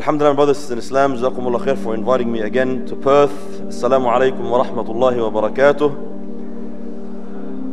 Alhamdulillah, brothers in Islam, Jazakumullah khair for inviting me again to Perth. Assalamu alaikum wa rahmatullahi wa barakatuh.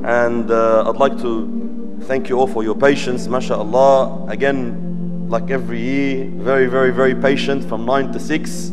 And uh, I'd like to thank you all for your patience, mashallah. Again, like every year, very, very, very patient from 9 to 6.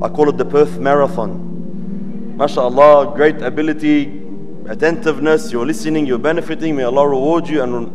I call it the Perth Marathon. MashaAllah, great ability, attentiveness, you're listening, you're benefiting. May Allah reward you and,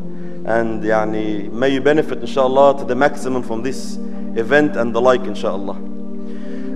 and yani, may you benefit, inshallah, to the maximum from this event and the like, inshallah.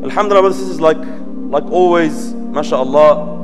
Alhamdulillah, this is like, like always, mashallah,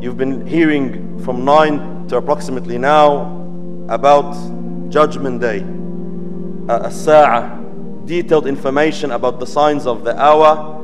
you've been hearing from 9 to approximately now about Judgment Day, a saa detailed information about the signs of the hour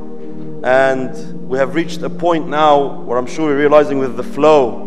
and we have reached a point now where I'm sure we're realizing with the flow,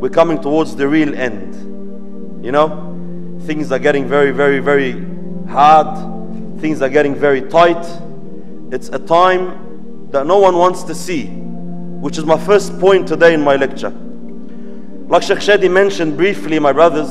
we're coming towards the real end. You know, things are getting very, very, very hard, things are getting very tight. It's a time that no one wants to see, which is my first point today in my lecture. Like Sheikh Shadi mentioned briefly, my brothers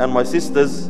and my sisters,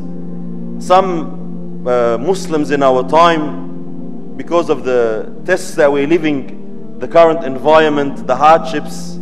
some uh, Muslims in our time because of the tests that we're living, the current environment, the hardships,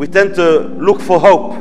we tend to look for hope.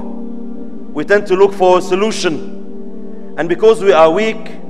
We tend to look for a solution. And because we are weak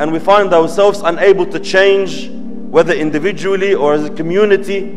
and we find ourselves unable to change, whether individually or as a community,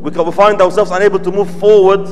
we find ourselves unable to move forward,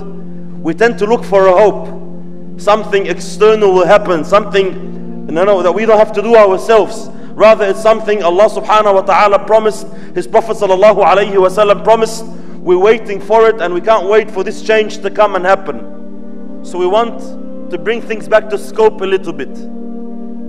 we tend to look for a hope. Something external will happen, something no, no, that we don't have to do ourselves. Rather, it's something Allah subhanahu wa ta'ala promised, His Prophet sallallahu alayhi wa sallam promised. We're waiting for it and we can't wait for this change to come and happen. So we want to bring things back to scope a little bit.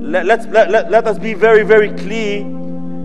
Let, let, let, let us be very, very clear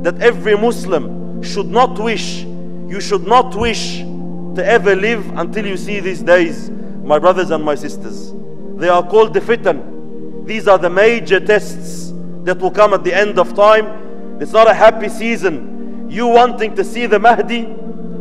that every Muslim should not wish, you should not wish to ever live until you see these days, my brothers and my sisters. They are called the fitan. These are the major tests that will come at the end of time. It's not a happy season. You wanting to see the Mahdi,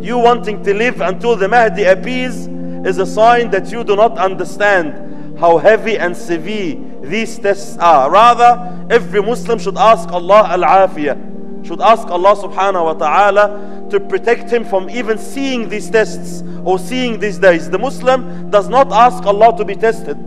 you wanting to live until the Mahdi appears, is a sign that you do not understand how heavy and severe these tests are. Rather, every Muslim should ask Allah al-afiyah, should ask Allah subhanahu wa ta'ala to protect him from even seeing these tests or seeing these days. The Muslim does not ask Allah to be tested.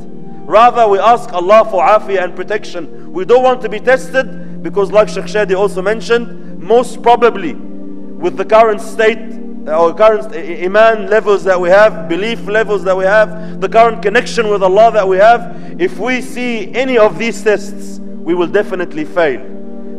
Rather, we ask Allah for afiyah and protection. We don't want to be tested because, like Sheikh Shadi also mentioned, most probably with the current state Uh, or current uh, iman levels that we have, belief levels that we have, the current connection with Allah that we have, if we see any of these tests, we will definitely fail.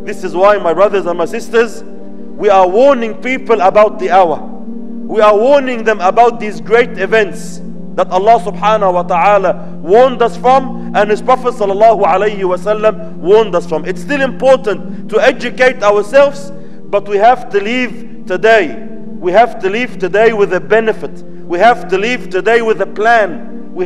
This is why, my brothers and my sisters, we are warning people about the hour. We are warning them about these great events that Allah subhanahu wa ta'ala warned us from and His Prophet sallallahu alayhi wasallam warned us from. It's still important to educate ourselves, but we have to leave today. We have to leave today with a benefit. We have to leave today with a plan. We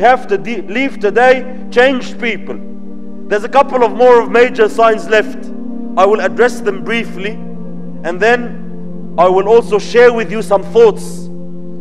have to de- leave today changed people. There's a couple of more of major signs left. I will address them briefly and then I will also share with you some thoughts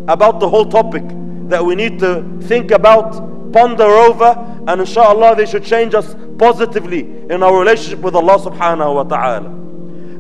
about the whole topic that we need to think about, ponder over, and inshallah they should change us positively in our relationship with Allah subhanahu wa ta'ala.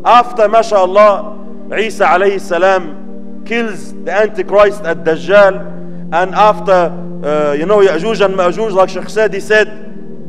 After, mashallah, Isa alayhi salam kills the Antichrist at Dajjal, and after, uh, you know, Ya'juj and Ma'juj, like Sheikh said, he said,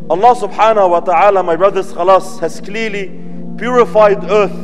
Allah subhanahu wa ta'ala, my brothers, khalas, has clearly purified earth,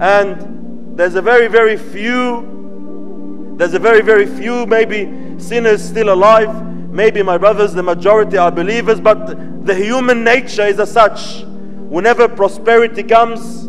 and there's a very, very few, there's a very, very few, maybe sinners still alive. Maybe my brothers, the majority are believers, but the human nature is as such. Whenever prosperity comes,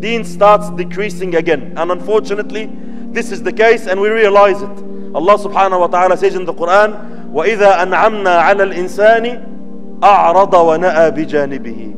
deen starts decreasing again. And unfortunately, this is the case and we realize it. Allah subhanahu wa ta'ala says in the Quran, وَإِذَا أَنْعَمْنَا عَلَى الْإِنسَانِ أَعْرَضَ وَنَأَى بِجَانِبِهِ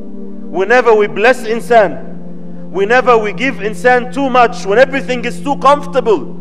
Whenever we bless insan, whenever we give insan too much, when everything is too comfortable,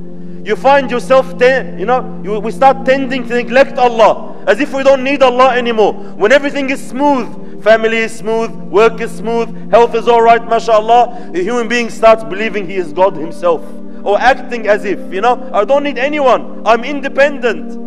you find yourself, you know, you, we start tending to neglect Allah as if we don't need Allah anymore. When everything is smooth, family is smooth, work is smooth, health is alright, mashallah, a human being starts believing he is God himself or acting as if, you know, I don't need anyone, I'm independent.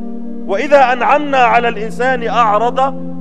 وإذا أنعمنا على الإنسان أعرض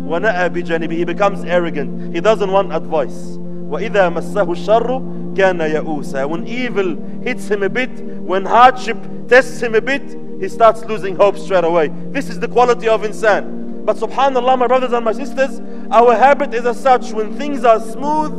ونأى بجانبه He becomes arrogant. He doesn't want advice. وإذا مسه الشر كان يئوسا when evil hits him a bit when hardship tests him a bit he starts losing hope straight away this is the quality of insan but subhanallah my brothers and my sisters our habit is as such when things are smooth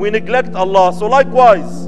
we neglect Allah so likewise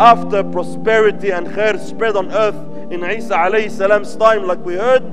after prosperity and khair spread on earth in Isa alayhi salam's time like we heard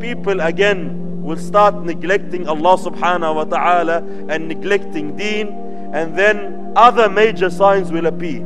people again will start neglecting Allah subhanahu wa ta'ala and neglecting deen and then other major signs will appear.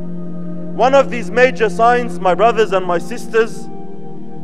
One of these major signs, my brothers and my sisters,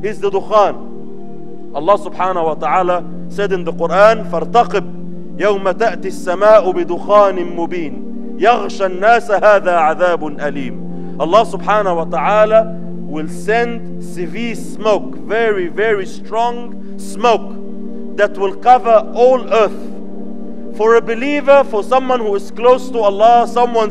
is the dukhan. Allah subhanahu wa ta'ala said in the Quran, فَارْتَقِبْ يَوْمَ تَأْتِي السَّمَاءُ بِدُخَانٍ مُبِينٍ يَغْشَى النَّاسَ هَذَا عَذَابٌ أَلِيمٌ Allah subhanahu wa ta'ala will send severe smoke, very, very strong smoke that will cover all earth. For a believer, for someone who is close to Allah, someone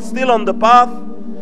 still on the path,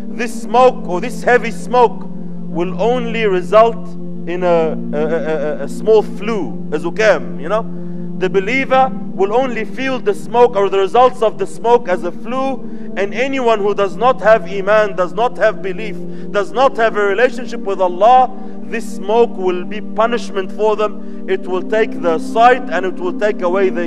this smoke or this heavy smoke will only result in a, a, a, a small flu, a zukam, you know. The believer will only feel the smoke or the results of the smoke as a flu, and anyone who does not have iman, does not have belief, does not have a relationship with Allah, this smoke will be punishment for them. It will take the sight and it will take away the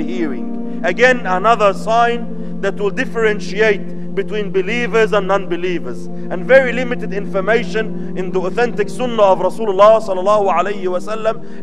hearing. Again, another sign that will differentiate between believers and non-believers. And very limited information in the authentic sunnah of Rasulullah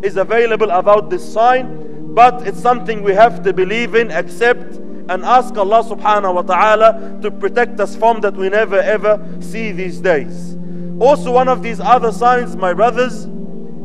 is available about this sign. But it's something we have to believe in, accept, and ask Allah subhanahu wa ta'ala to protect us from that we never ever see these days. Also, one of these other signs, my brothers,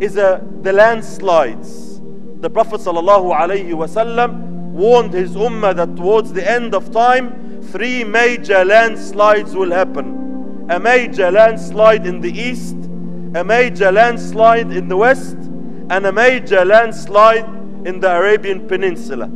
is uh, the landslides. The Prophet ﷺ warned his ummah that towards the end of time, three major landslides will happen. A major landslide in the east, a major landslide in the west, and a major landslide in the Arabian Peninsula.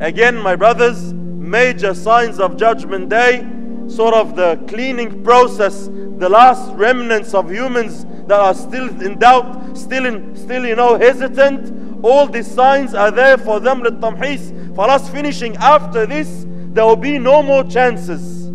Again, my brothers, major signs of Judgment Day, sort of the cleaning process the last remnants of humans that are still in doubt, still in, still you know hesitant. All these signs are there for them للتمحيص. For us finishing after this, there will be no more chances.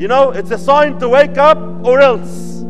You know, it's a sign to wake up or else.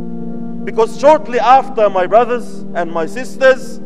Because shortly after, my brothers and my sisters,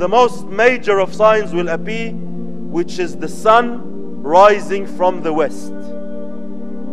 the most major of signs will appear, which is the sun rising from the west.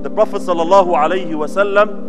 The Prophet wasallam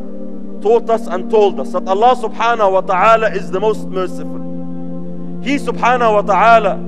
taught us and told us that Allah subhanahu wa ta'ala is the most merciful. He subhanahu wa ta'ala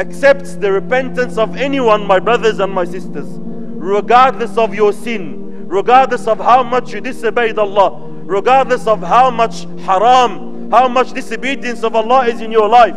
accepts the repentance of anyone, my brothers and my sisters, regardless of your sin, regardless of how much you disobeyed Allah, regardless of how much haram, how much disobedience of Allah is in your life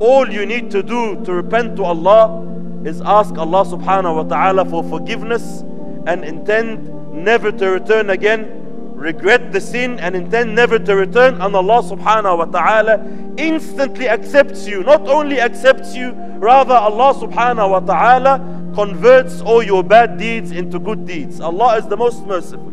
All you need to do to repent to Allah is ask Allah subhanahu wa ta'ala for forgiveness and intend never to return again regret the sin and intend never to return and Allah subhanahu wa ta'ala instantly accepts you not only accepts you rather Allah subhanahu wa ta'ala converts all your bad deeds into good deeds Allah is the most merciful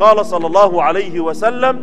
قال صلى الله عليه وسلم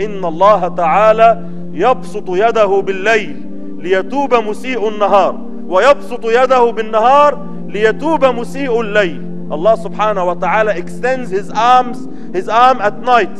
إن الله تعالى يبسط يده بالليل ليتوب مسيء النهار ويبسط يده بالنهار ليتوب مسيء الليل Allah subhanahu wa ta'ala extends his arms, his arm at night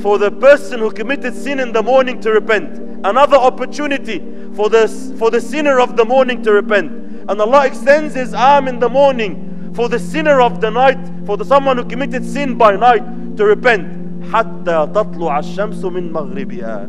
for the person who committed sin in the morning to repent. Another opportunity for the, for the sinner of the morning to repent. And Allah extends his arm in the morning for the sinner of the night, for the someone who committed sin by night to repent. حتى تطلع الشمس من مغربها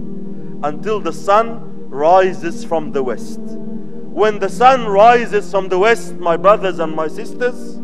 until the sun rises from the west. When the sun rises from the west, my brothers and my sisters,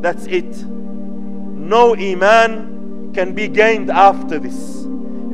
that's it. No Iman can be gained after this.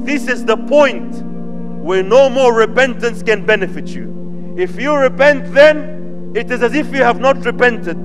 This is the point where no more repentance can benefit you. If you repent, then it is as if you have not repented.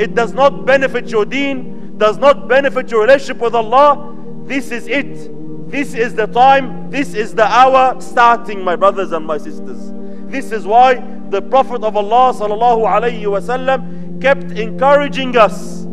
It does not benefit your deen, does not benefit your relationship with Allah. This is it. This is the time, this is the hour starting, my brothers and my sisters. This is why the Prophet of Allah sallallahu wasallam kept encouraging us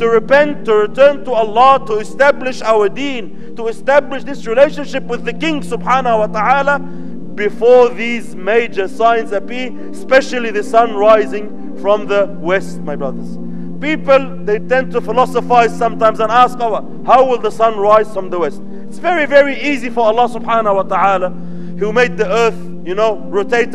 to repent, to return to Allah, to establish our deen, to establish this relationship with the King subhanahu wa ta'ala before these major signs appear, especially the sun rising from the west, my brothers. people they tend to philosophize sometimes and ask oh, how will the sun rise from the west it's very very easy for allah subhanahu wa ta'ala who made the earth you know rotate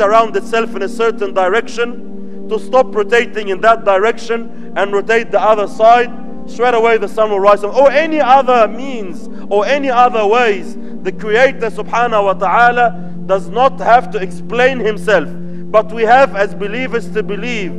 around itself in a certain direction to stop rotating in that direction and rotate the other side. Straight away the sun will rise. Or any other means or any other ways the creator subhanahu wa ta'ala does not have to explain himself. But we have as believers to believe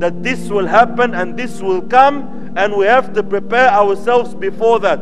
that this will happen and this will come and we have to prepare ourselves before that.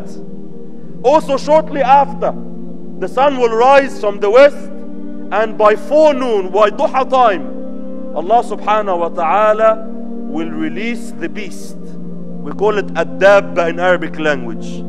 Also, shortly after, the sun will rise from the west, and by forenoon, by duha time, Allah subhanahu wa ta'ala will release the beast. We call it ad-Dabbah in Arabic language.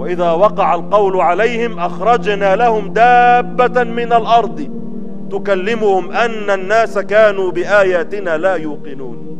وإذا وقع القول عليهم أخرجنا لهم دابة من الأرض تكلمهم أن الناس كانوا بآياتنا لا يوقنون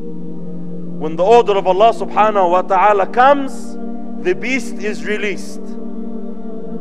When the order of Allah subhanahu wa ta'ala comes, the beast is released.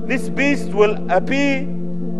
This beast will appear,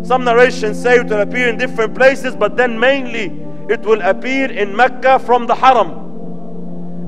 some narrations say it will appear in different places, but then mainly it will appear in Mecca from the Haram.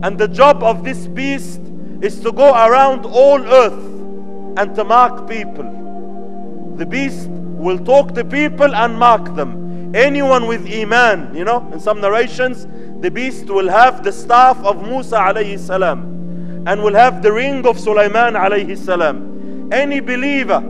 And the job of this beast is to go around all earth and to mark people. The beast will talk to people and mark them. Anyone with Iman, you know, in some narrations, the beast will have the staff of Musa alayhi salam and will have the ring of Sulaiman alayhi salam. Any believer,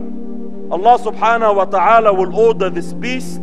Allah subhanahu wa ta'ala will order this beast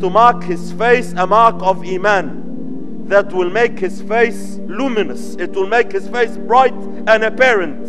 to mark his face a mark of Iman that will make his face luminous. It will make his face bright and apparent.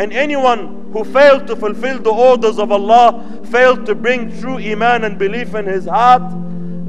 And anyone who failed to fulfill the orders of Allah, failed to bring true Iman and belief in his heart,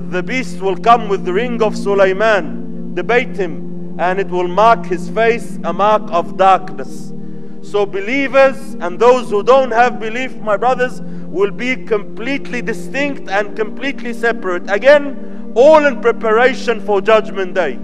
the beast will come with the ring of Sulaiman, debate him, and it will mark his face a mark of darkness. So believers and those who don't have belief, my brothers, will be completely distinct and completely separate. Again, all in preparation for Judgment Day.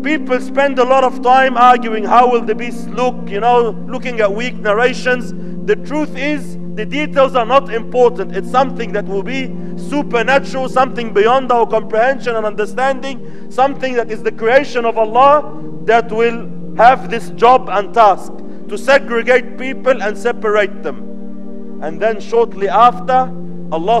People spend a lot of time arguing how will the beast look, you know, looking at weak narrations. The truth is, the details are not important. It's something that will be supernatural, something beyond our comprehension and understanding, something that is the creation of Allah that will have this job and task to segregate people and separate them. And then shortly after, Allah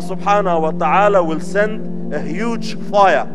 subhanahu wa ta'ala will send a huge fire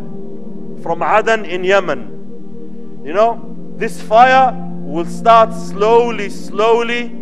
from Aden in Yemen. You know, this fire will start slowly, slowly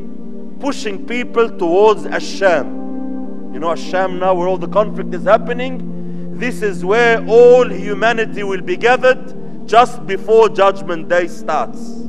pushing people towards Asham. You know, Asham now, where all the conflict is happening, this is where all humanity will be gathered just before Judgment Day starts.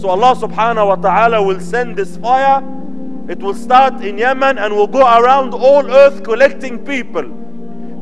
So Allah subhanahu wa ta'ala will send this fire. It will start in Yemen and will go around all earth collecting people.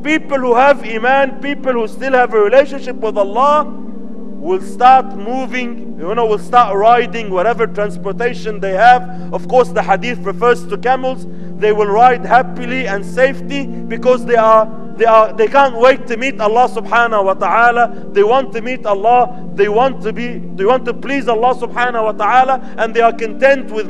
People who have Iman, people who still have a relationship with Allah, will start moving, you know, will start riding whatever transportation they have. Of course, the hadith refers to camels. They will ride happily and safely because they are they are they can't wait to meet Allah subhanahu wa ta'ala. They want to meet Allah. They want to be they want to please Allah subhanahu wa ta'ala and they are content with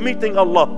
meeting Allah.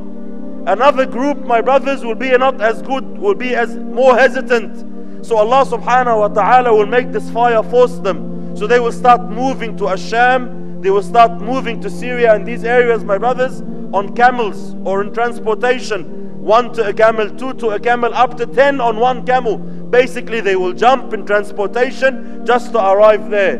Another group, my brothers, will be not as good, will be as more hesitant. So Allah subhanahu wa ta'ala will make this fire force them so they will start moving to Asham, they will start moving to Syria and these areas, my brothers, on camels or in transportation. One to a camel, two to a camel, up to ten on one camel. Basically, they will jump in transportation just to arrive there.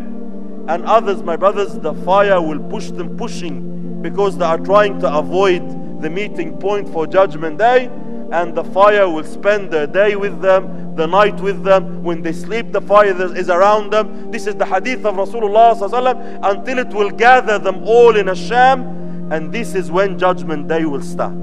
And others, my brothers, the fire will push them pushing because they are trying to avoid the meeting point for Judgment Day. And the fire will spend the day with them the night with them. When they sleep, the fire is around them. This is the hadith of Rasulullah until it will gather them all in Asham. And this is when Judgment Day will start.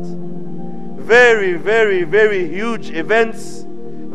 Very, very, very huge events.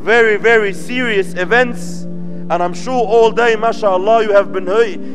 Very, very serious events. And I'm sure all day, mashallah, you have been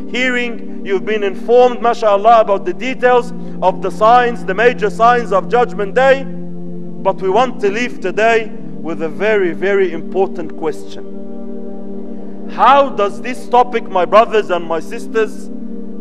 hearing, you've been informed, mashallah, about the details of the signs, the major signs of Judgment Day. But we want to leave today with a very, very important question. How does this topic, my brothers and my sisters,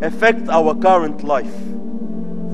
affect our current life?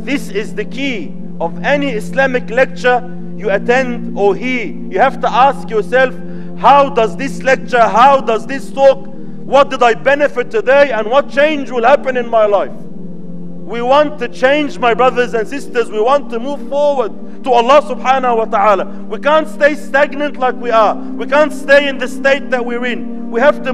This is the key of any Islamic lecture you attend oh, or hear. You have to ask yourself, how does this lecture, how does this talk, what did I benefit today and what change will happen in my life? We want to change, my brothers and sisters. We want to move forward to Allah subhanahu wa ta'ala. We can't stay stagnant like we are. We can't stay in the state that we're in. We have to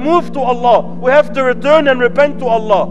move to Allah. We have to return and repent to Allah.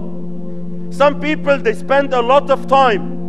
Some people, they spend a lot of time,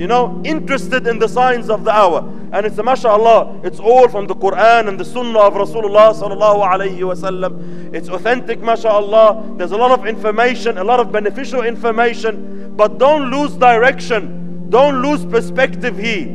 you know, interested in the signs of the hour. And it's a mashallah, it's all from the Quran and the Sunnah of Rasulullah sallallahu alayhi wasallam. It's authentic, mashallah. There's a lot of information, a lot of beneficial information. But don't lose direction. Don't lose perspective here.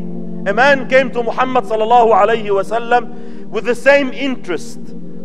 A man came to Muhammad sallallahu alayhi wasallam with the same interest.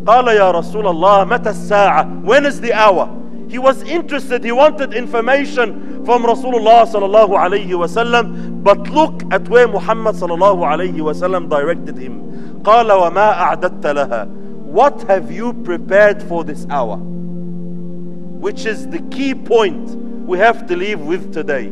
قال يا رسول الله متى الساعة? When is the hour? He was interested, he wanted information from Rasulullah sallallahu alayhi wasallam. But look at where Muhammad sallallahu alayhi wasallam directed him. قال وما أعددت لها? What have you prepared for this hour? Which is the key point we have to leave with today.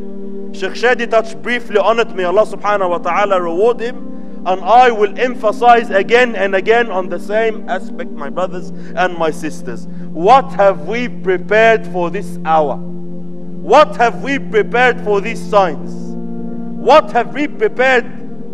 Sheikh Shadi touched briefly on it. May Allah subhanahu wa ta'ala reward him. And I will emphasize again and again on the same aspect, my brothers and my sisters. What have we prepared for this hour? What have we prepared for these signs? What have we prepared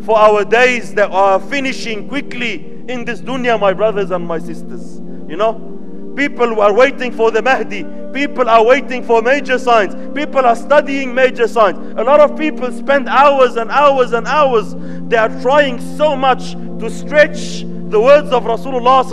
for our days that are finishing quickly in this dunya, my brothers and my sisters? You know, People are waiting for the Mahdi. People are waiting for major signs. People are studying major signs. A lot of people spend hours and hours and hours. They are trying so much to stretch the words of Rasulullah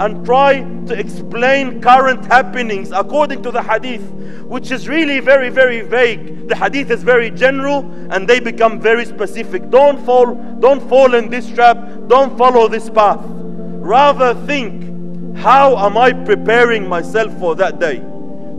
and try to explain current happenings according to the hadith, which is really very, very vague. The hadith is very general and they become very specific. Don't fall, don't fall in this trap. Don't follow this path. Rather think how am I preparing myself for that day?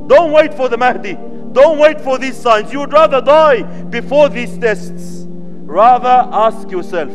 Don't wait for the Mahdi. Don't wait for these signs. You would rather die before these tests. Rather ask yourself,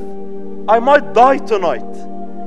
I might die tonight.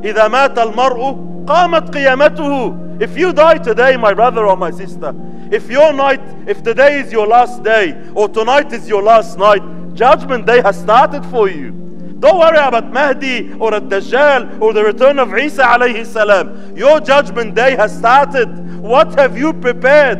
إذا مات المرء قامت قيامته. If you die today, my brother or my sister, if your night, if today is your last day, or tonight is your last night, judgment day has started for you. Don't worry about Mahdi or a Dajjal or the return of Isa alayhi salam. Your judgment day has started. What have you prepared?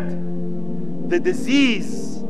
The disease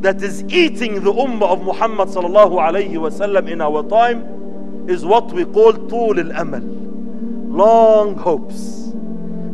that is eating the ummah of Muhammad sallallahu alayhi wasallam in our time is what we call tul al-amal. Long hopes.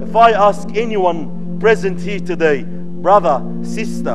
If I ask anyone present here today, brother, sister,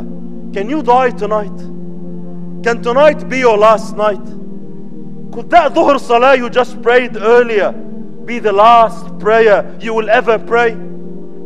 can you die tonight? Can tonight be your last night? Could that Dhuhr Salah you just prayed earlier be the last prayer you will ever pray?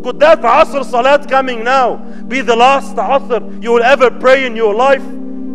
Could that Asr Salat coming now be the last Asr you will ever pray in your life?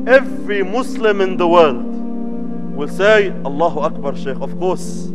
Every Muslim in the world will say, Allahu Akbar, Shaykh, of course.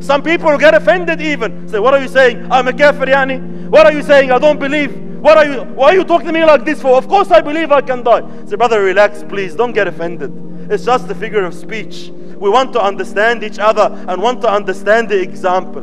Some people get offended even. Say, what are you saying? I'm a kafir, yani? What are you saying? I don't believe. What are you, why are you talking to me like this for? Of course I believe I can die. Say, brother, relax, please. Don't get offended. It's just a figure of speech. We want to understand each other and want to understand the example.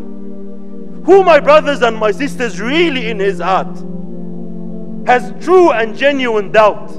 Who, my brothers and my sisters, really in his heart has true and genuine doubt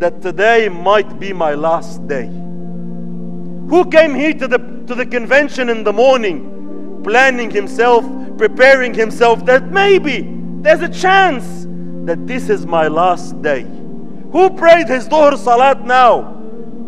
that today might be my last day? Who came here to the, to the convention in the morning, planning himself, preparing himself that maybe there's a chance that this is my last day? Who prayed his Dhuhr Salat now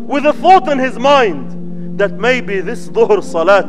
with a thought in his mind that maybe this dhuhr salat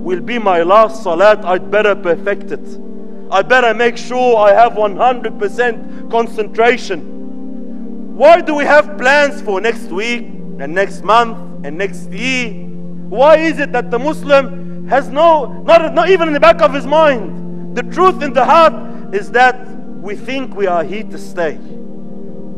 will be my last salat, I'd better perfect it. I better make sure I have 100% concentration. Why do we have plans for next week and next month and next year? Why is it that the Muslim has no, not, not even in the back of his mind, the truth in the heart is that we think we are here to stay.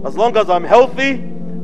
As long as I'm healthy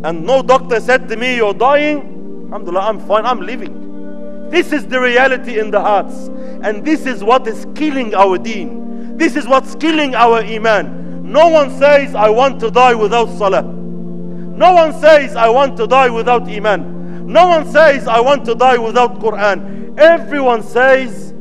and no doctor said to me, You're dying, Alhamdulillah, I'm fine, I'm living. This is the reality in the hearts. And this is what is killing our deen. This is what's killing our iman. No one says, I want to die without salah. No one says, I want to die without iman. No one says, I want to die without Quran. Everyone says,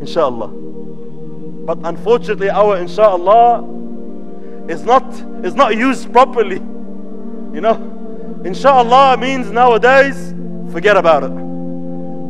inshallah. But unfortunately, our inshallah is not, is not used properly. You know, inshallah means nowadays forget about it.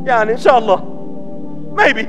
Yeah, and inshallah, maybe,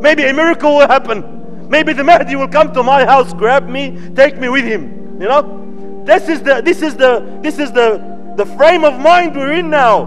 maybe a miracle will happen. Maybe the Mahdi will come to my house, grab me, take me with him. You know? This is the this is the this is the the frame of mind we're in now.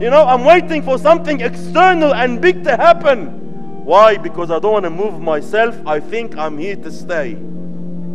You know, I'm waiting for something external and big to happen. Why? Because I don't want to move myself. I think I'm here to stay.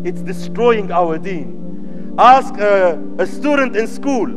It's destroying our deen. Ask a, a student in school,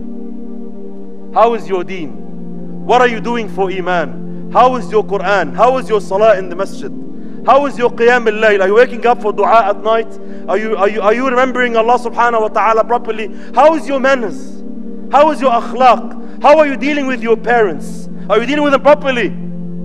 how is your deen? What are you doing for Iman? How is your Quran? How is your Salah in the masjid? How is your Qiyam al-Layl? Are you waking up for dua at night? Are you, are, you, are you remembering Allah subhanahu wa ta'ala properly? How is your manners? How is your akhlaq? How are you dealing with your parents? Are you dealing with them properly?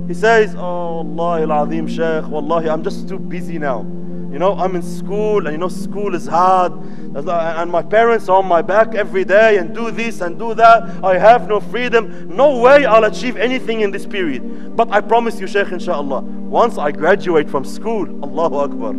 He says, Oh Allah al-Azim Shaykh, Wallahi, I'm just too busy now. You know, I'm in school and you know, school is hard. And my parents are on my back every day and do this and do that. I have no freedom. No way I'll achieve anything in this period. But I promise you, Shaykh, inshallah, once I graduate from school, Allahu Akbar.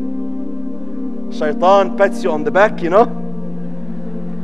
Shaitan pats you on the back, you know.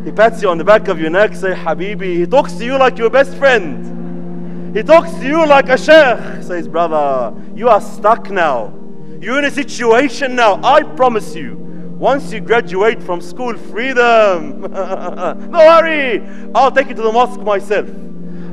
He pats you on the back of your neck, say, Habibi. He talks to you like your best friend. He talks to you like a sheikh. Says, brother, you are stuck now. You're in a situation now. I promise you. Once you graduate from school, freedom. Don't worry. I'll take you to the mosque myself.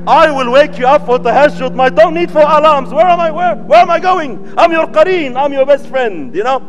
I will wake you up for tahajjud. My don't need for alarms. Where am I? Where? Where am I going? I'm your qareen. I'm your best friend. You know.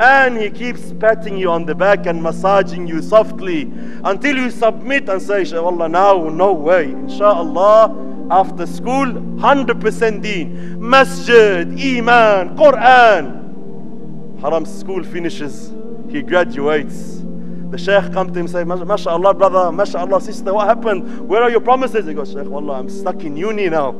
And he keeps patting you on the back and massaging you softly until you submit and say, Allah, now no way. Inshallah after school 100% deen. Masjid iman quran. Haram school finishes. He graduates. The sheikh comes to him and says mashallah brother mashallah sister what happened? Where are your promises? He goes sheikh wallah i'm stuck in uni now.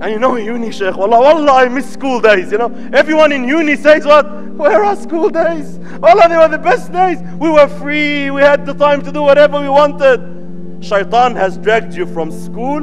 And you know uni sheikh wallah wallah i miss school days you know. Everyone in uni says what? Where are school days? Wallah they were the best days. We were free. We had the time to do whatever we wanted Shaitan has dragged you from school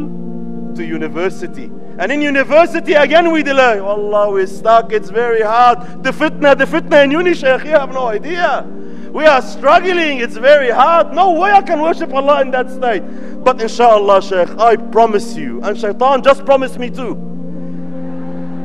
to university. And in university again we delay. Allah, we're stuck, it's very hard. The fitna, the fitna in uni, Shaykh, you have no idea. We are struggling, it's very hard. No way I can worship Allah in that state. But inshallah, Shaykh, I promise you, and Shaitan just promised me too.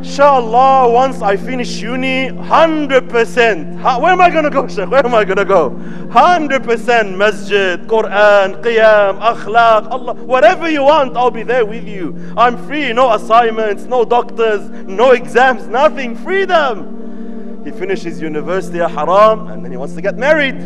Inshallah, once I finish uni, 100%. Where am I going to go, Sheikh? Where am I going to go? 100% masjid, Quran, qiyam, akhlaq, Allah. Whatever you want, I'll be there with you. I'm free, no assignments, no doctors, no exams, nothing. Freedom. He finishes university at haram and then he wants to get married.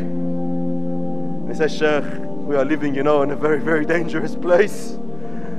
he says, Sheikh, we are living, you know, in a very, very dangerous place.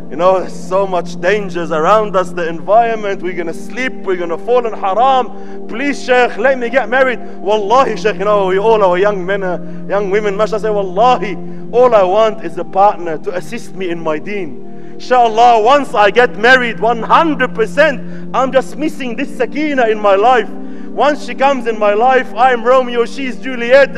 You know, there's so much dangers around us, the environment. We're going to sleep, we're going to fall in haram. Please, Sheikh, let me get married. Wallahi, Sheikh, you know, we all our young men, uh, young women, mashallah, say, Wallahi, all I want is a partner to assist me in my deen. Inshallah, once I get married, 100%, I'm just missing this sakina in my life. Once she comes in my life, I'm Romeo, she's Juliet,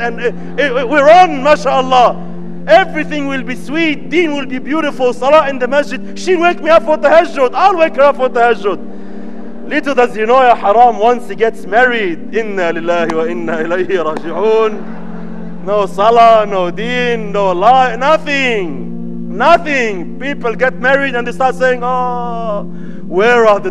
and uh, uh, we're on, mashallah. Everything will be sweet, deen will be beautiful, salah in the masjid. She'll wake me up for the tahajjud. I'll wake her up for the tahajjud. Little does he know, ya haram, once he gets married, inna lillahi wa inna ilayhi raji'un. No salah, no deen, no lie, nothing. Nothing. People get married and they start saying, oh, where are the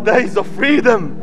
days of freedom?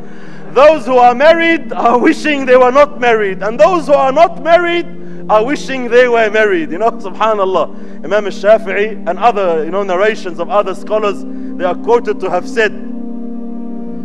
Those who are married are wishing they were not married. And those who are not married are wishing they were married. You know, subhanAllah. Imam al-Shafi'i and other, you know, narrations of other scholars, they are quoted to have said,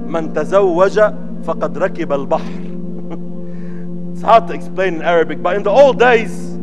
من تزوج فقد ركب البحر. It's hard to explain in Arabic, but in the old days,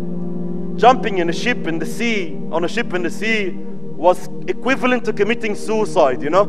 jumping in a ship in the sea, on a ship in the sea, was equivalent to committing suicide, you know?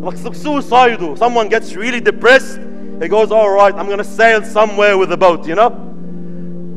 Like suicidal. Someone gets really depressed, he goes, all right, I'm going to sail somewhere with a boat, you know?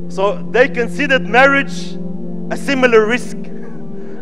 So they considered marriage a similar risk.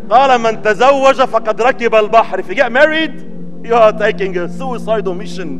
قال من تزوج فقد ركب البحر. If you get married, you are taking a suicidal mission.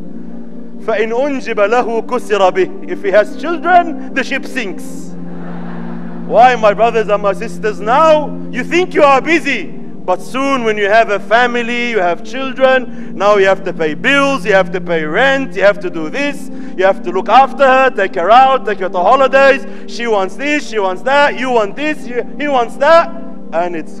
فإن أنجب له كسر به. If he has children, the ship sinks. Why, my brothers and my sisters, now you think you are busy. But soon, when you have a family, you have children, now you have to pay bills, you have to pay rent, you have to do this, you have to look after her, take her out, take her to holidays. She wants this, she wants that, you want this, he wants that, and it's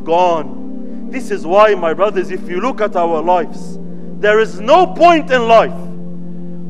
gone. This is why, my brothers, if you look at our lives, there is no point in life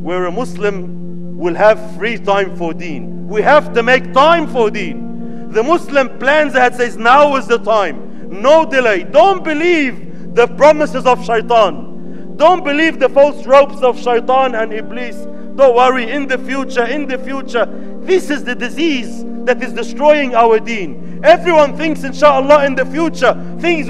where a Muslim will have free time for deen. We have to make time for deen. The Muslim plans ahead, says, now is the time. No delay. Don't believe the promises of shaitan. Don't believe the false ropes of shaitan and iblis. Don't worry, in the future, in the future. This is the disease that is destroying our deen. Everyone thinks, inshallah, in the future, things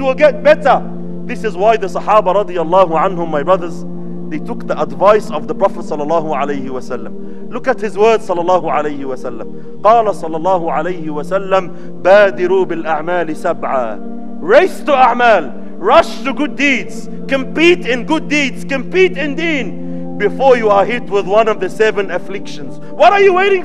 will get better. This is why the Sahaba radiallahu anhum, my brothers, they took the advice of the Prophet sallallahu alayhi wasallam. Look at his words sallallahu alayhi wasallam. قال صلى الله عليه وسلم بادروا بالأعمال سبعة Race to أعمال Rush to good deeds Compete in good deeds Compete in deen Before you are hit with one of the seven afflictions What are you waiting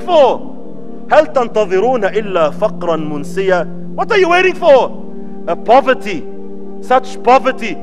for? هل تنتظرون إلا فقرا منسيا What are you waiting for? A poverty Such poverty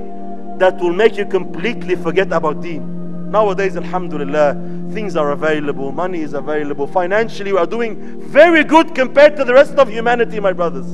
that will make you completely forget about deen. Nowadays, Alhamdulillah, things are available, money is available, financially we are doing very good compared to the rest of humanity, my brothers.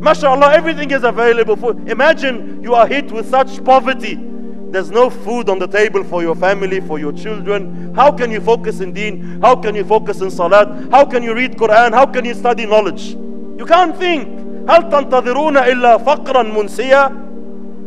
MashaAllah, everything is available. For, imagine you are hit with such poverty. There's no food on the table for your family, for your children. How can you focus in deen? How can you focus in salat? How can you read Quran? How can you study knowledge? You can't think. هل تنتظرون إلا فقرا منسيا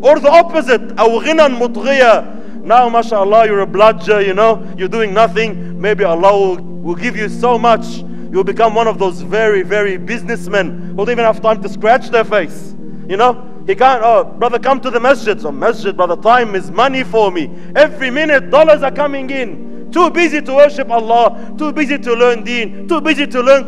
or the opposite أو غنى مطغية now mashallah you're a bludger you know you're doing nothing maybe Allah will, will give you so much you'll become one of those very very businessmen who don't even have time to scratch their face you know he can't oh brother come to the masjid so masjid brother time is money for me every minute dollars are coming in too busy to worship Allah too busy to learn deen too busy to learn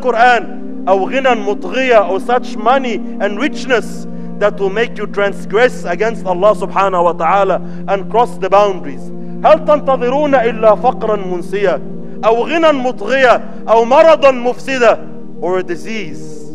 Quran أو غنى مطغية or such money and richness that will make you transgress against Allah subhanahu wa ta'ala and cross the boundaries هل تنتظرون إلا فقرا منسيا أو غنى مطغيا أو مرضا مفسدا or a disease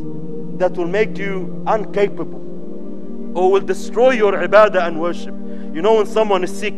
that will make you incapable or will destroy your ibadah and worship you know when someone is sick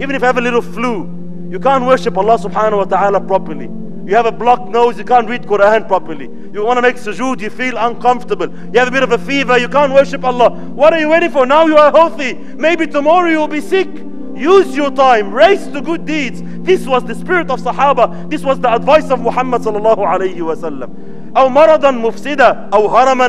even if you have a little flu you can't worship Allah subhanahu wa ta'ala properly you have a blocked nose, you can't read Quran properly. You want to make sujood, you feel uncomfortable. You have a bit of a fever, you can't worship Allah. What are you waiting for? Now you are healthy. Maybe tomorrow you will be sick. Use your time, race to good deeds. This was the spirit of Sahaba. This was the advice of Muhammad sallallahu alayhi wasallam. أو مرضا مفسدا أو هرما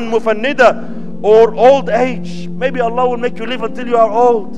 مفندا or old age. Maybe Allah will make you live until you are old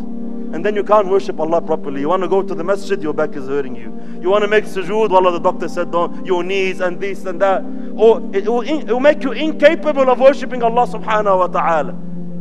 and then you can't worship Allah properly. You want to go to the masjid, your back is hurting you. You want to make sujood, wallah, the doctor said, don't, your knees and this and that. Or it will, it will make you incapable of worshipping Allah subhanahu wa ta'ala.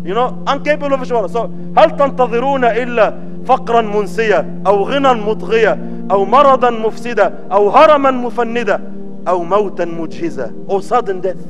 You know, incapable of worshiping Allah. So, هل تنتظرون إلا فقرا منسيا أو غنى مطغيا أو مرضا مفسدا أو هرما مفندا أو موتا مجهزا or sudden death.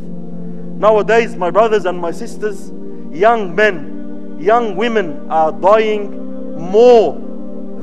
Nowadays, my brothers and my sisters, young men, young women are dying more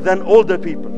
than older people.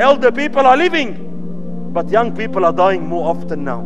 Elder people are living, but young people are dying more often now.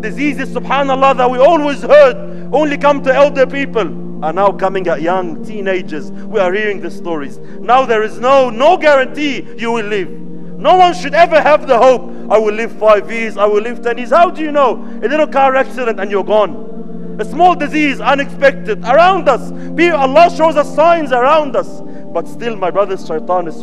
Diseases, subhanAllah, that we always heard only come to elder people are now coming at young teenagers. We are hearing the stories. Now there is no, no guarantee you will live. No one should ever have the hope, I will live five years, I will live ten years. How do you know? A little car accident and you're gone. A small disease, unexpected, around us. Allah shows us signs around us. But still, my brothers, shaitan is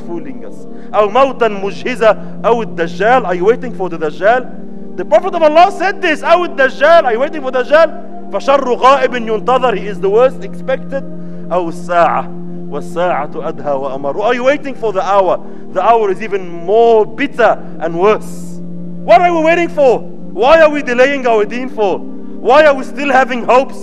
fooling us. أو موتا مجهزة أو الدجال. Are you waiting for the Dajjal? The Prophet of Allah said this. أو الدجال. Are you waiting for Dajjal? فشر غائب ينتظر. He is the worst expected. أو الساعة. والساعة أدهى وأمر. Are you waiting for the hour? The hour is even more bitter and worse. What are we waiting for? Why are we delaying our deen for? Why are we still having hopes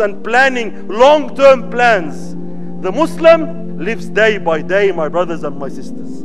and planning long-term plans? The Muslim lives day by day, my brothers and my sisters.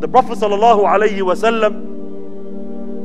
The Prophet ﷺ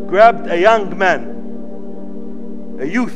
grabbed a young man, a youth.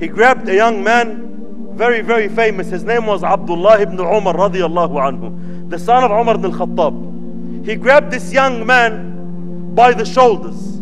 He grabbed a young man, very, very famous. His name was Abdullah ibn Umar anhu, the son of Umar ibn al-Khattab. He grabbed this young man by the shoulders.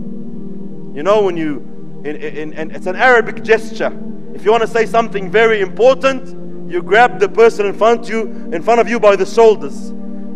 You know, when you, in, in, in, it's an Arabic gesture. If you want to say something very important, you grab the person in front you in front of you by the shoulders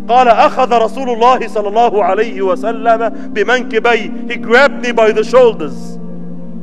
قال أخذ رسول الله صلى الله عليه وسلم بمنكبي he grabbed me by the shoulders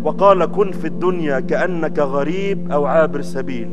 وقال كن في الدنيا كأنك غريب أو عابر سبيل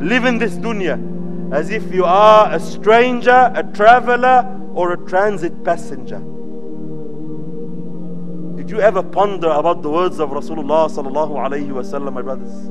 live in this dunya as if you are a stranger a traveler or a transit passenger did you ever ponder about the words of Rasulullah sallallahu alayhi wasallam my brothers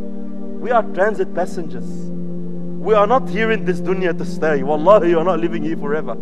We are transit passengers. We are not here in this dunya to stay. Wallahi, you are not living here forever.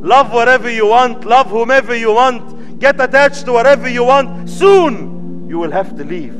Love whatever you want, love whomever you want, get attached to whatever you want. Soon you will have to leave.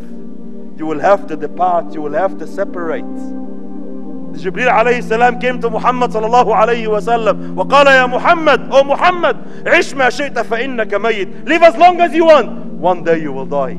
You will have to depart, you will have to separate. Jibril alayhi salam came to Muhammad sallallahu alayhi wa sallam وقال يا محمد Oh Muhammad عش ما شئت فإنك ميت Live as long as you want One day you will die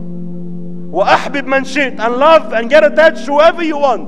وأحبب من شئت and love and get attached to whoever you want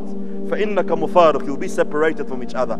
فإنك مفارق You'll be separated from each other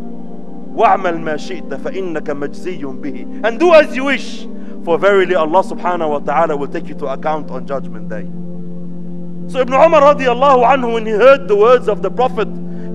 واعمل ما شئت فإنك مجزي به And do as you wish For verily Allah subhanahu wa ta'ala will take you to account on judgment day So Ibn Umar radiallahu anhu when he heard the words of the Prophet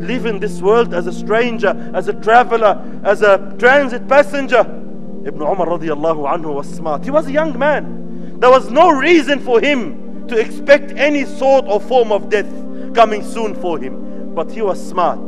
live in this world as a stranger, as a traveler, as a transit passenger. Ibn Umar radiallahu anhu was smart. He was a young man. There was no reason for him to expect any sort or form of death coming soon for him. But he was smart.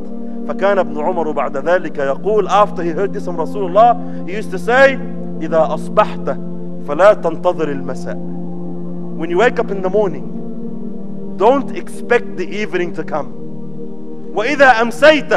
فكان ابن عمر بعد ذلك يقول after he heard this from Rasulullah he used to say إذا أصبحت فلا تنتظر المساء when you wake up in the morning don't expect the evening to come وإذا أمسيت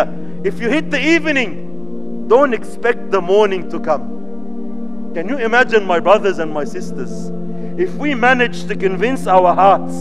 if you hit the evening don't expect the morning to come can you imagine my brothers and my sisters if we manage to convince our hearts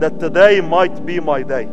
that today might be my day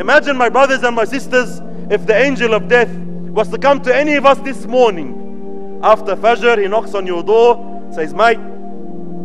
Imagine my brothers and my sisters if the angel of death was to come to any of us this morning after Fajr he knocks on your door says Mike,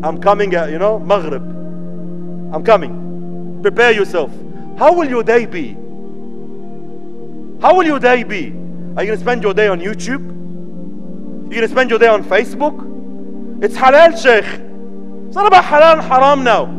I'm coming you know Maghrib I'm coming prepare yourself how will your day be how will your day be? Are you going to spend your day on YouTube? You're going to spend your day on Facebook? It's halal, Sheikh. It's not about halal and haram now.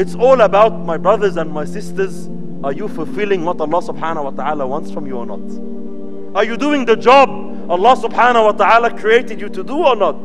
It's all about my brothers and my sisters. Are you fulfilling what Allah subhanahu wa ta'ala wants from you or not? Are you doing the job Allah subhanahu wa ta'ala created you to do or not?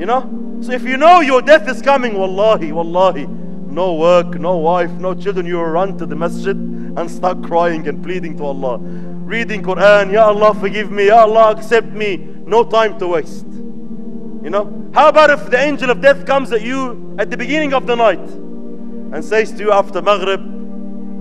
You know? So if you know your death is coming, wallahi, wallahi, no work, no wife, no children, you run to the masjid and start crying and pleading to Allah. Reading Quran, Ya Allah forgive me, Ya Allah accept me. No time to waste. You know? How about if the angel of death comes at you at the beginning of the night and says to you after Maghrib,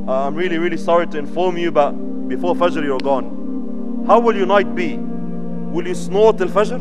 uh, I'm really, really sorry to inform you, but before Fajr you're gone. How will your night be? Will you snore till Fajr?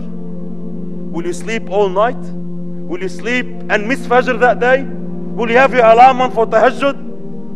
Will you sleep all night? Will you sleep and miss Fajr that day? Will you have your alarm on for tahajjud?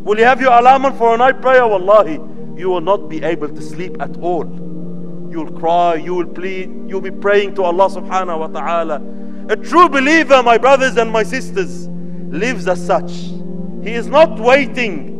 Will you have your alarm on for a night prayer? Wallahi, you will not be able to sleep at all. You'll cry, you will plead, you'll be praying to Allah subhanahu wa ta'ala. A true believer, my brothers and my sisters, lives as such. He is not waiting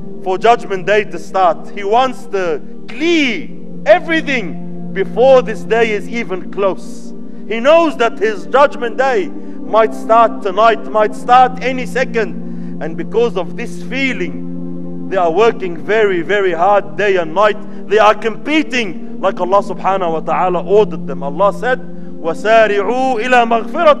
for judgment day to start. He wants to clear everything before this day is even close. He knows that his judgment day might start tonight, might start any second. And because of this feeling, they are working very, very hard day and night. They are competing like Allah subhanahu wa ta'ala ordered them. Allah said, وَسَارِعُوا إِلَى مَغْفِرَةٍ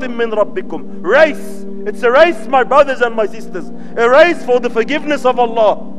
مِّن رَبِّكُمْ Race. It's a race, my brothers and my sisters. A race for the forgiveness of Allah.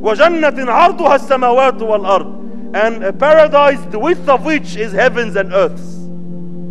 وَجَنَّةٍ عَرْضُهَا السَّمَوَاتُ وَالْأَرْضُ And a paradise, the width of which is heavens and earths.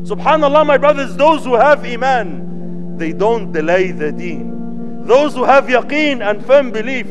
Subhanallah, my brothers, those who have Iman, they don't delay the deen. Those who have yaqeen and firm belief,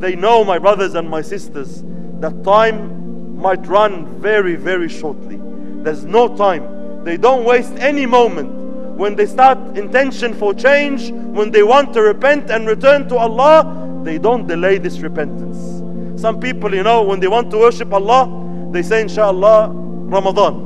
they know, my brothers and my sisters, that time might run very, very shortly. There's no time. They don't waste any moment. When they start intention for change, when they want to repent and return to Allah, they don't delay this repentance. Some people, you know, when they want to worship Allah, they say, Inshallah, Ramadan.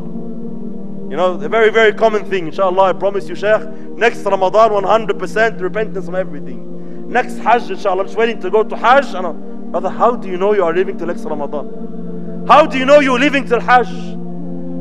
You know, a very, very common thing. Inshallah, I promise you, Shaykh, next Ramadan, 100% repentance from everything. Next Hajj, inshallah, I'm just waiting to go to Hajj. And brother, how do you know you are living till next Ramadan? How do you know you're living till Hajj?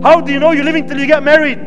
How do you know you're living till you get married?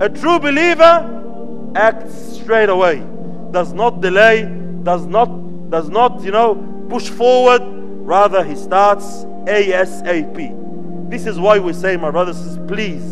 A true believer acts straight away, does not delay, does not, does not, you know, push forward. Rather, he starts ASAP. This is why we say, my brothers, please,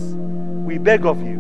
we beg of you.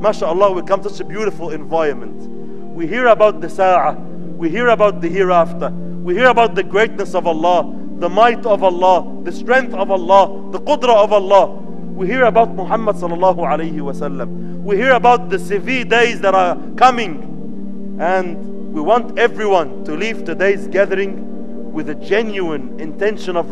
MashaAllah, we come to such a beautiful environment. We hear about the Sa'ah. We hear about the hereafter. We hear about the greatness of Allah, the might of Allah, the strength of Allah, the qudra of Allah. We hear about Muhammad sallallahu alayhi wasallam. We hear about the severe days that are coming. And we want everyone to leave today's gathering with a genuine intention of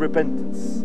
repentance.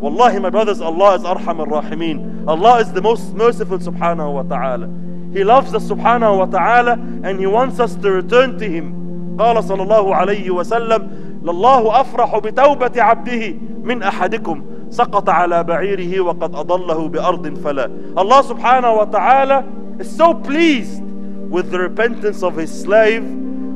Wallahi, my brothers, Allah is Arham al-Rahimin. Allah is the most merciful subhanahu wa ta'ala. He loves us subhanahu wa ta'ala and He wants us to return to Him. قال صلى الله عليه وسلم لله أفرح بتوبة عبده من أحدكم سقط على بعيره وقد أضله بأرض فلا Allah subhanahu wa ta'ala is so pleased with the repentance of his slave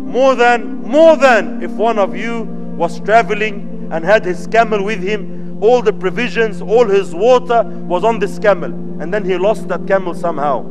more than more than if one of you was traveling and had his camel with him all the provisions all his water was on this camel. And then he lost that camel somehow.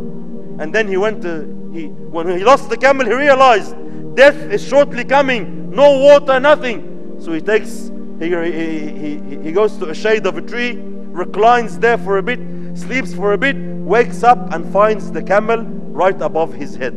And then he went to he when he lost the camel he realized death is shortly coming. No water nothing. So he takes he, he, he, he goes to a shade of a tree reclines there for a bit sleeps for a bit wakes up and finds the camel right above his head.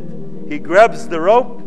He grabs the rope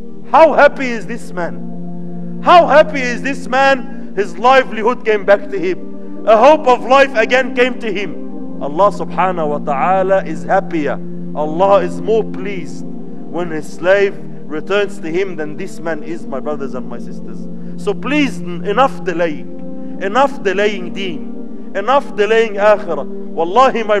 how happy is this man? How happy is this man? His livelihood came back to him. A hope of life again came to him. Allah subhanahu wa ta'ala is happier. Allah is more pleased when his slave returns to him than this man is my brothers and my sisters. So please enough delaying. Enough delaying deen. Enough delaying akhirah. Wallahi my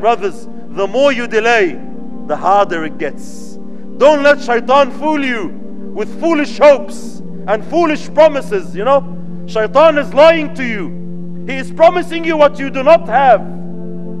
brothers the more you delay the harder it gets. Don't let shaitan fool you with foolish hopes and foolish promises you know? Shaitan is lying to you. He is promising you what you do not have.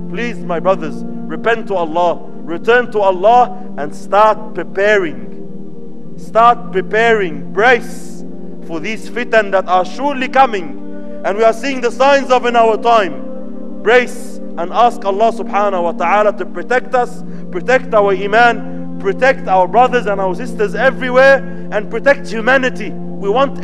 Please my brothers repent to allah. Return to allah and start preparing. Start preparing brace for these fitan that are surely coming. And we are seeing the signs of in our time. Brace and ask Allah subhanahu wa ta'ala to protect us protect our iman protect our brothers and our sisters everywhere and protect humanity we want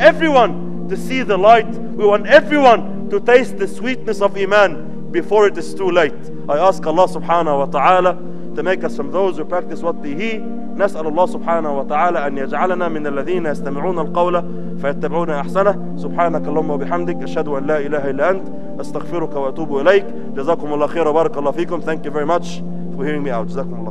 everyone to see the light we want everyone to taste the sweetness of iman before it is too late I ask Allah subhanahu wa ta'ala to make us from those who practice what they hear نسأل الله سبحانه وتعالى أن يجعلنا من الذين يستمعون القول فيتبعون أحسنه سبحانك اللهم وبحمدك أشهد أن لا إله إلا أنت أستغفرك وأتوب إليك جزاكم الله خير وبارك الله فيكم Thank you very much for hearing me out جزاكم الله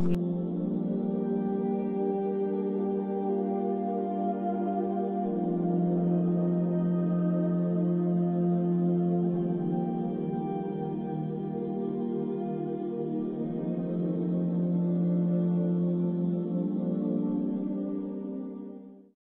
خير